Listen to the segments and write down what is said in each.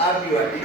अर्धी वाटी.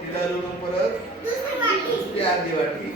तिला जोडून परत दुसरी अर्धी वाटी.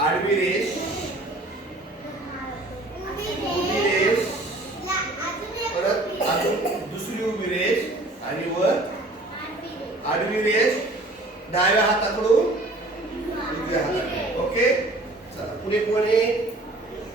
आडवी रेष. उभी रेष. परत अजून दुसरी उभी रेष. आणि वर आडवी रेष. डाव्या हाताकडून उजव्या हाताकडे ओके? चला पुढे कोण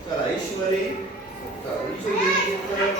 चला ईश्वरी. चला, ईश्वरी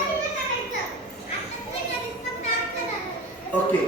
ओके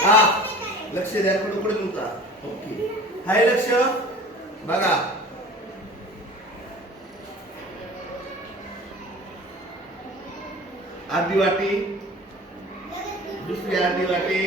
हा लक्ष द्या कुठे कुठे तुमचा? ओके. हाय लक्ष. बघा. अर्धी वाटी. दुसरी अर्धी वाटी.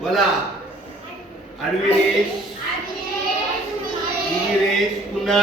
बोला. आडवी रेश उभी रेश पुन्हा.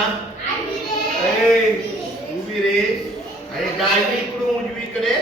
उभी रेश आणि डावी इकडून उजवीकडे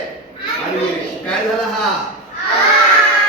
आडवी रेश काय झाला हा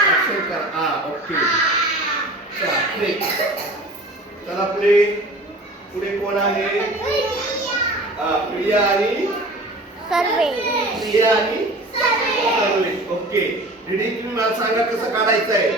अक्षर कर हा ओके चला पुढे चला पुढे. पुढे कोण आहे? हा, प्रिया आणि? सर्वे. प्रिया आणि? ओके. रेडी तुम्ही मला सांगा कसं काढायचं आहे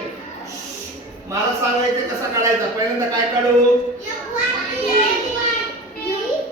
मला सांगायचं कसं काढायचं? पहिल्यांदा काय काढू?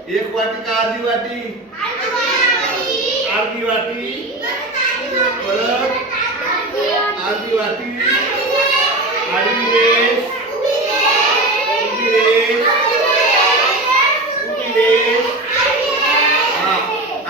एक वाटी. का अर्धी वाटी? अर्धी वाटी. परत अर्धी वाटी आडवी रेष उभी रेष उभी रेष हा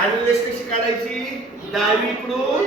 आडवी रेष कशी काढायची डावी इकडून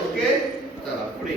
ओके चला पुढे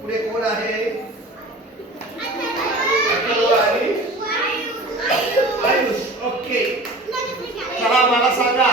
पुढे कोण आहे अथर्व आणि आयुष ओके चला मला सांगा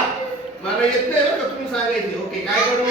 मला येत नाही बरं का तुम्ही सांगायचे ओके काय करू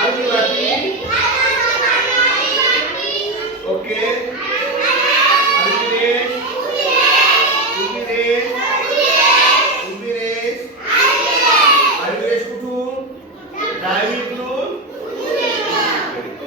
अर्धी वाटी ओके अर्धी रेष उभी रेष उभी रेष आडवी रेष कुठून डावीकडून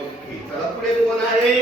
ओके चला पुढे कोण आहे?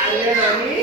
आर्यन आणि?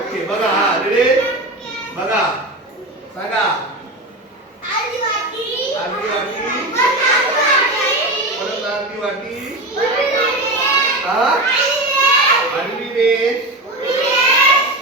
ओके बघा हा रेडी बघा सांगा. अर्धी वाटी परत अर्धी वाटी. हा? आडवी रेष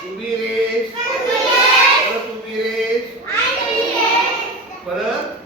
उभी रेष परत उभी रेष परत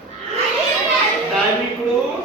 डावीकडून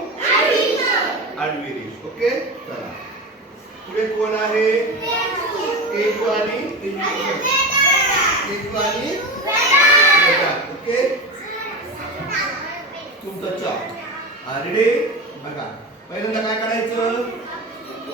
आडवी रेष ओके चला पुढे कोण आहे एक आणि एक आणि ओके तुमचं चॉप हा रेडी बघा पहिल्यांदा काय काढायचं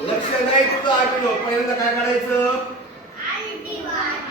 लक्ष नाही तुझं आठवलं पहिल्यांदा काय काढायचं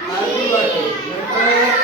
अर्धी वाटी. नंतर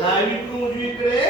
डावीकडून उजवीकडे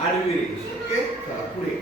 आडवी रेष ओके चला पुढे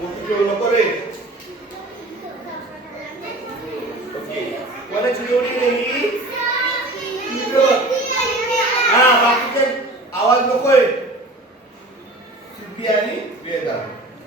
मोठी ठेवू नको रे ओके कोणाची जोडी नाही हा बाकीचे आवाज नकोय शिल्पी आणि वेदा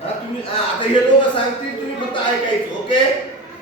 हा तुम्ही हा, आता हे लोक सांगतील तुम्ही फक्त ऐकायचं ओके?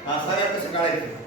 हा सांगा कसं काढायचं.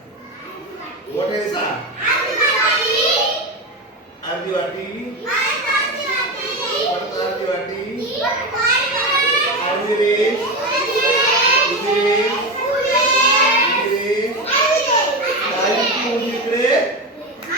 मोठे सांग अर्धी वाटी. अर्धी वाटी. अर्धी रेष उभी रेष उभी रेष डावीकडून उजवीकडे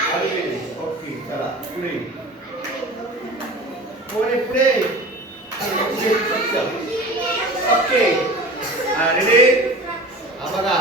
आडवी रेष ओके चला पुढे कोण आहे पुढे ओके हा रेडी हा बघा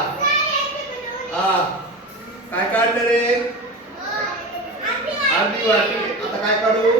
हा काय काढलं रे अर्धी वाटी आता काय काढू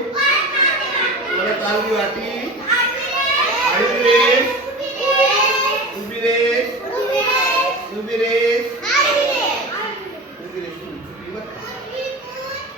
अर्धी वाटी. उभी?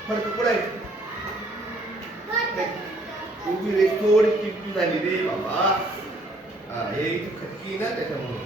फरक कुठं आहे. उभी थोडी किटकी झाली रे बाबा. हा हे इथं खटकी ना त्याच्यामुळे.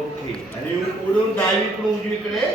ओके. आणि उडून डावीकडून उजवीकडे.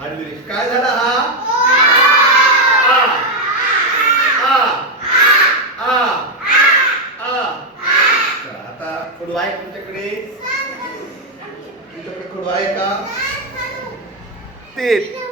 आडवी रेष काय झाला हा? व्यवस्थित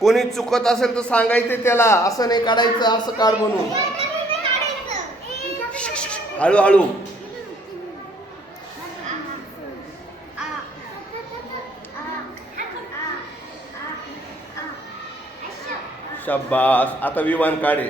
कोणी चुकत असेल तर सांगायचं त्याला. असं नाही काढायचं असं काढ म्हणून. हळूहळू. शब्बास आता विमान काढे.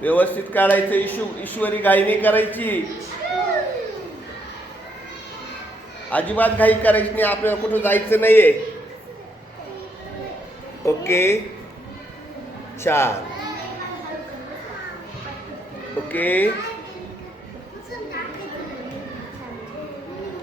व्यवस्थित काढायचं. ईश्वरी गायनी करायची. अजिबात घाई करायची नाही आपल्याला कुठं जायचं नाही आहे ओके? छान ओके?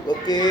ओके?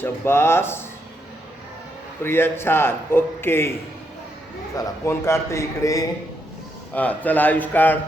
शब्बास प्रिया छान ओके. चला कोण काढते इकडे? हा चला आयुष काढ.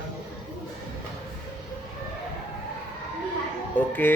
ओके.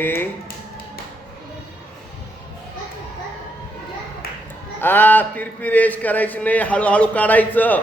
आ तिरपी करायची नाही हळूहळू काढायचं.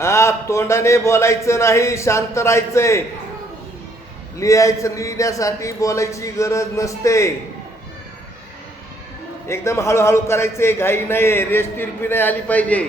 हा तोंडाने बोलायचं नाही शांत राहायचंय. लिहायचं लिहिण्यासाठी बोलायची गरज नसते. एकदम हळूहळू करायचे घाई नाही रेस तिरपी नाही आली पाहिजे.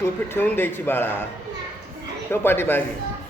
टोपी ठेवून द्यायची बाळा. तो पाठीमागे.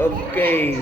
ओके.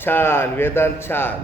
छान वेदांत छान.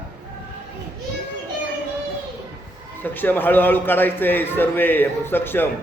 सक्षम हळूहळू काढायचंय सर्वे सक्षम.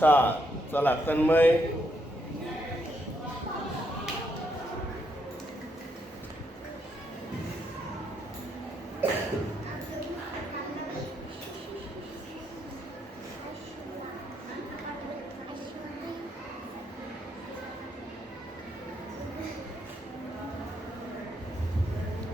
छान. चला तन्मय.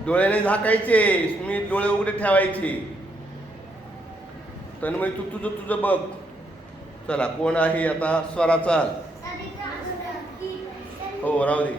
डोळ्याने झाकायचे मी डोळे उघडे ठेवायचे. तन्मय तू तुझं तुझं बघ. चला कोण आहे आता स्वरा चाल हो राहू दे.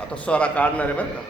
आता स्वरा काढणार आहे बरं का.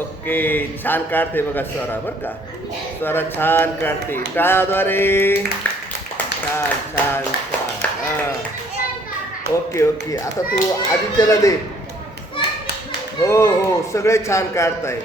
ओके छान काढते बघा स्वरा बरं का. स्वरा छान काढते. टाळ्याद्वारे. छान छान छान. Okay okay. आता तू आदित्यला दे. हो हो. सगळे छान काढताय.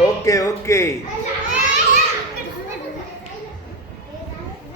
Okay okay.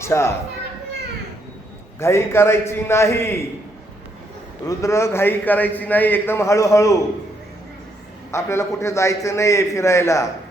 छान घाई करायची नाही. रुद्र घाई करायची नाही. एकदम हळूहळू. आपल्याला कुठे जायचं नाही फिरायला.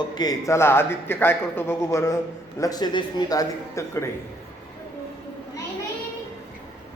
ओके चला आदित्य काय करतो बघू बरं. लक्ष दे स्मित आदित्यकडे.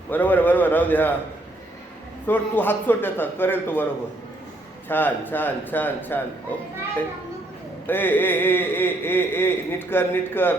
बरोबर बरोबर राहू द्या. सोड तू हात सोड त्याचा करेल तो बरोबर. छान छान छान छान. ओके. ए ए ए ए ए ए नीट कर नीट कर.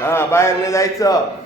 हा बाहेर नाही जायचं.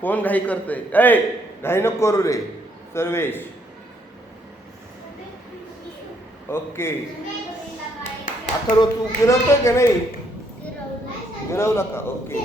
कोण घाई करतंय? ए घाई नको करू रे सर्वेश. ओके. अथर्व तू गिरवतोय का नाही? गिरवला का ओके.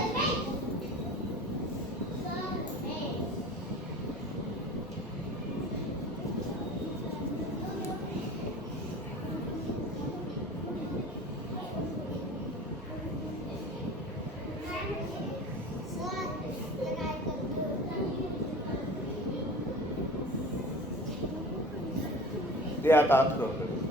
दे आता अथर्व.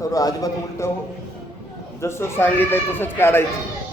सर्व अजिबात उलट हो. जसं सांगितलंय तसंच काढायची.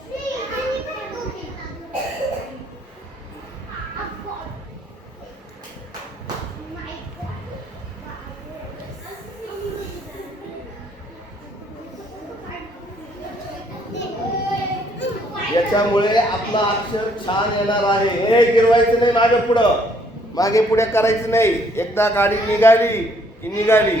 याच्यामुळे आपला अक्षर छान येणार आहे. हे गिरवायचं नाही मागे पुढं. मागे पुढे करायचं नाही. एकदा गाडी निघाली की निघाली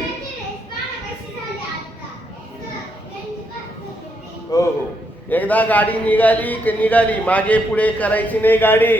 हो हो एकदा गाडी निघाली की निघाली? मागे पुढे करायची नाही गाडी.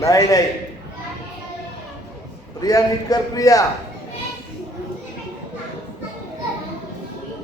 नाही नाही. प्रिया निटकर प्रिया.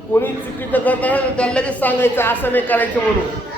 कोणी चुकीचं करताना त्याला लगेच सांगायचं असं नाही करायचं म्हणून.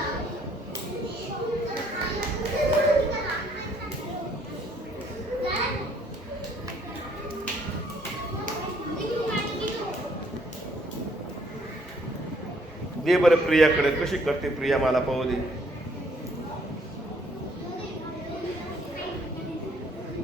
दे बरं प्रियाकडे. कशी करते प्रिया मला पाहू दे.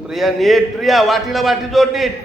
प्रिया नीट प्रिया वाटीला वाटी जोड नीट.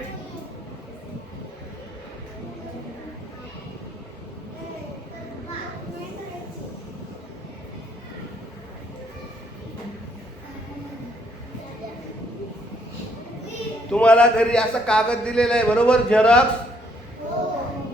तुम्हाला घरी असा कागद दिलेला आहे बरोबर? झेरॉक्स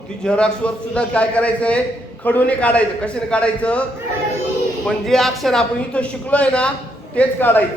ती झेरॉक्स वर सुद्धा काय करायचंय? खडूने काढायचं. कशाने काढायचं? पण जे अक्षर आपण इथं शिकलोय ना तेच काढायचं.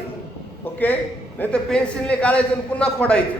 ओके? नाही तर पेन्सिलने काढायचं आणि पुन्हा खोडायचं.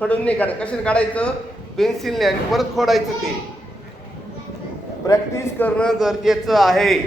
खडून नाही काढायचं कशाने काढायचं? पेन्सिलने आणि परत खोडायचं ते. प्रॅक्टिस करणं गरजेचं आहे.